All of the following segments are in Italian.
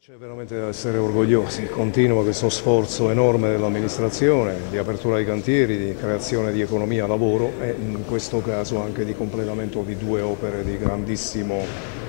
C'è veramente da essere orgogliosi, continua questo sforzo enorme dell'amministrazione di apertura ai cantieri, di creazione di economia lavoro e in questo caso anche di completamento di due opere di grandissimo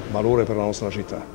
valore per la nostra città.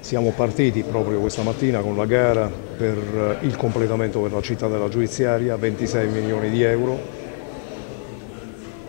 Siamo partiti proprio questa mattina con la gara per il completamento della città della giudiziaria, 26 milioni di euro,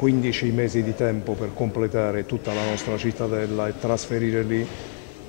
15 mesi di tempo per completare tutta la nostra cittadella e trasferire lì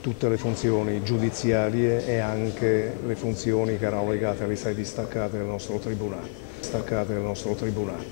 tutte le funzioni giudiziarie e anche le funzioni che erano legate alle sedi staccate del nostro tribunale. Staccate del nostro tribunale.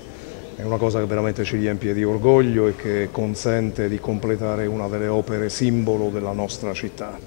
È una cosa che veramente ci riempie di orgoglio e che consente di completare una delle opere simbolo della nostra città.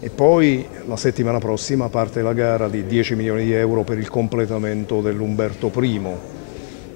E poi la settimana prossima parte la gara di 10 milioni di euro per il completamento dell'Umberto I,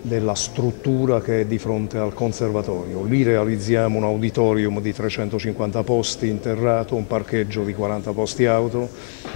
della struttura che è di fronte al conservatorio. Lì realizziamo un auditorium di 350 posti interrato, un parcheggio di 40 posti auto,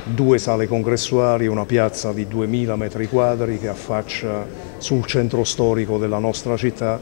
due sale congressuali, una piazza di 2000 metri quadri che affaccia sul centro storico della nostra città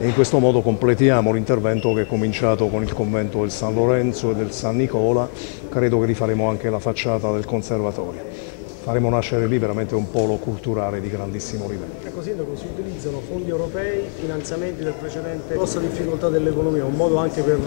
e in questo modo completiamo l'intervento che è cominciato con il convento del San Lorenzo e del San Nicola, credo che rifaremo anche la facciata del conservatorio faremo nascere lì veramente un polo culturale di grandissimo livello. Ecco Sindaco, si utilizzano fondi europei, finanziamenti del precedente, grossa difficoltà dell'economia, un modo anche per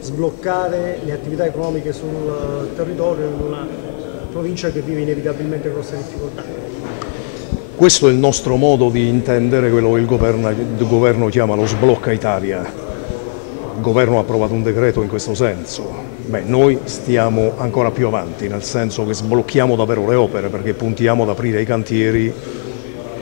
sbloccare le attività economiche sul territorio in una provincia che vive inevitabilmente grosse difficoltà. Questo è il nostro modo di intendere quello che il governo, il governo chiama lo sblocca Italia il governo ha approvato un decreto in questo senso. Beh, noi stiamo ancora più avanti, nel senso che sblocchiamo davvero le opere perché puntiamo ad aprire i cantieri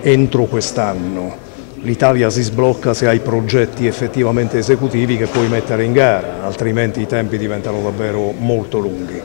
entro quest'anno. L'Italia si sblocca se hai progetti effettivamente esecutivi che puoi mettere in gara, altrimenti i tempi diventano davvero molto lunghi.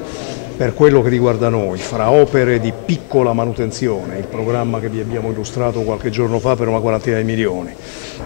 Per quello che riguarda noi, fra opere di piccola manutenzione, il programma che vi abbiamo illustrato qualche giorno fa per una quarantina di milioni,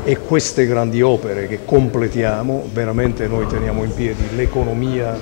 e queste grandi opere che completiamo, veramente noi teniamo in piedi l'economia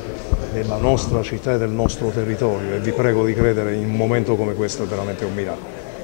della nostra città e del nostro territorio e vi prego di credere in un momento come questo è veramente un miracolo.